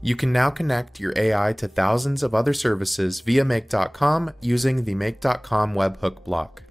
You can now connect your AI to thousands of other services via Make.com using the Make.com webhook block.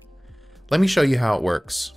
Let me show you how it works.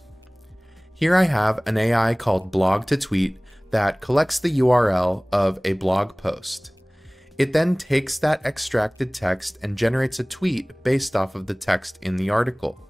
Here I have an AI called Blog to Tweet that collects the URL of a blog post. It then takes that extracted text and generates a tweet based off of the text in the article.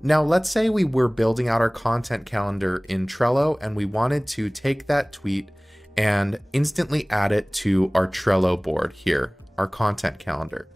Now, let's say we were building out our content calendar in Trello and we wanted to take that tweet and instantly add it to our Trello board here, our content calendar.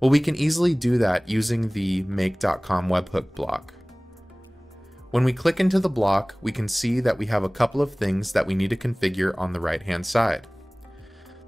Well, we can easily do that using the make.com webhook block. When we click into the block, we can see that we have a couple of things that we need to configure on the right hand side.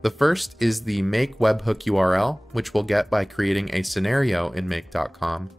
The first is the make webhook URL, which we'll get by creating a scenario in make.com.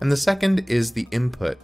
And the second is the input.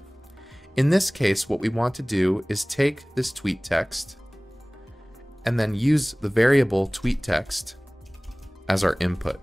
In this case, what we want to do is take this tweet text and then use the variable tweet text as our input.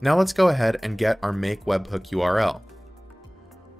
Now let's go ahead and get our make webhook URL.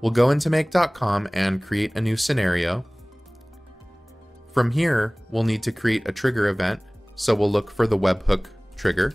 We'll go into make.com and create a new scenario. From here, we'll need to create a trigger event, so we'll look for the webhook trigger.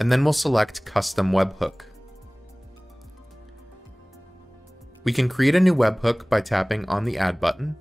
And then we'll select custom webhook. We can create a new webhook by tapping on the add button,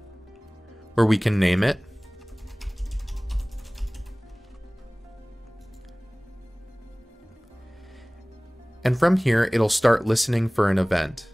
where we can name it. And from here, it'll start listening for an event.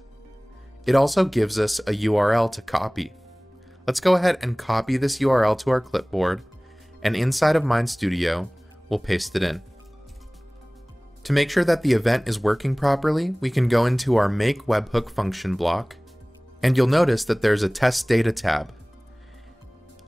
It also gives us a URL to copy. Let's go ahead and copy this URL to our clipboard, and inside of MindStudio, we'll paste it in. To make sure that the event is working properly, we can go into our Make Webhook function block, and you'll notice that there's a Test Data tab.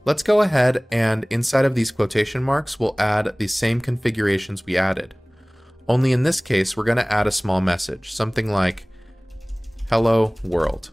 Let's go ahead and inside of these quotation marks, we'll add the same configurations we added. Only in this case, we're going to add a small message, something like, hello world.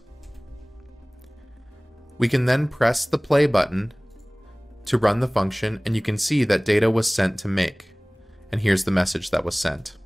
We can then press the play button to run the function and you can see that data was sent to make. And here's the message that was sent.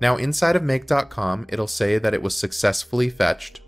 Now inside of make.com, it'll say that it was successfully fetched.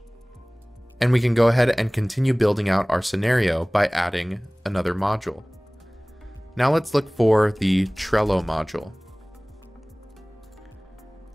And we can go ahead and continue building out our scenario by adding another module. Now let's look for the Trello module.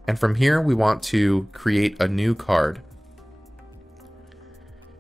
And from here, we want to create a new card.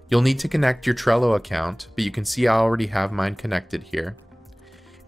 You'll need to connect your Trello account, but you can see I already have mine connected here.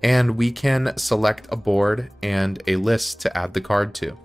And we can select a board and a list to add the card to.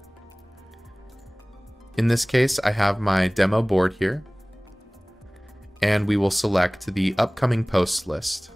In this case, I have my demo board here. And we will select the upcoming posts list.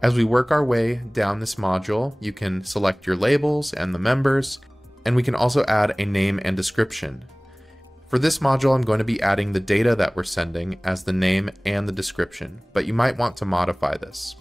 As we work our way down this module, you can select your labels and the members, and we can also add a name and description. For this module, I'm going to be adding the data that we're sending as the name and the description, but you might want to modify this.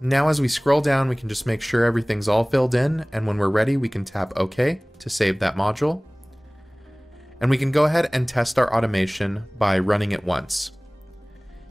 Now as we scroll down, we can just make sure everything's all filled in, and when we're ready, we can tap OK to save that module. And we can go ahead and test our automation by running it once.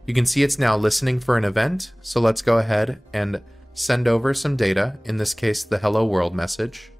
You can see it's now listening for an event, so let's go ahead and send over some data, in this case the hello world message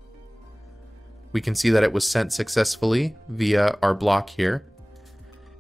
we can see that it was sent successfully via our block here.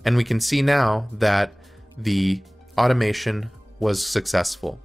And we can see now that the automation was successful.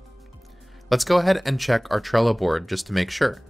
Let's go ahead and check our Trello board just to make sure.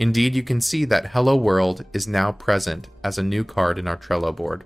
Indeed, you can see that Hello World is now present as a new card in our Trello board.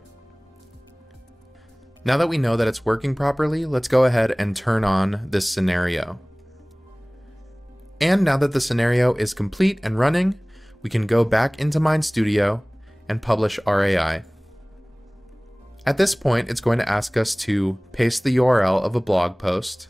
Now that we know that it's working properly, let's go ahead and turn on this scenario. And now that the scenario is complete and running, we can go back into MindStudio and publish our AI. At this point, it's going to ask us to paste the URL of a blog post.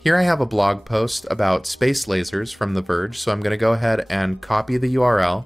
Here I have a blog post about space lasers from The Verge, so I'm going to go ahead and copy the URL,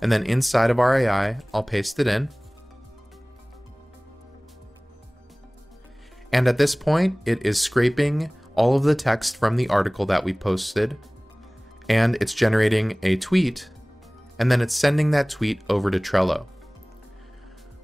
and then inside of RAI, I'll paste it in. And at this point, it is scraping all of the text from the article that we posted, and it's generating a tweet and then it's sending that tweet over to Trello.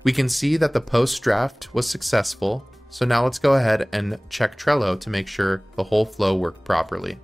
We can see that the post draft was successful, so now let's go ahead and check Trello to make sure the whole flow worked properly.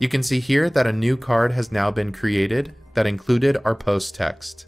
You can see here that a new card has now been created that included our post text.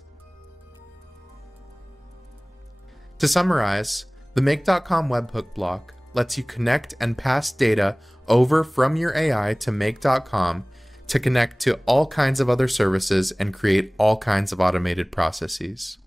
To summarize, the Make.com webhook block lets you connect and pass data over from your AI to Make.com to connect to all kinds of other services and create all kinds of automated processes.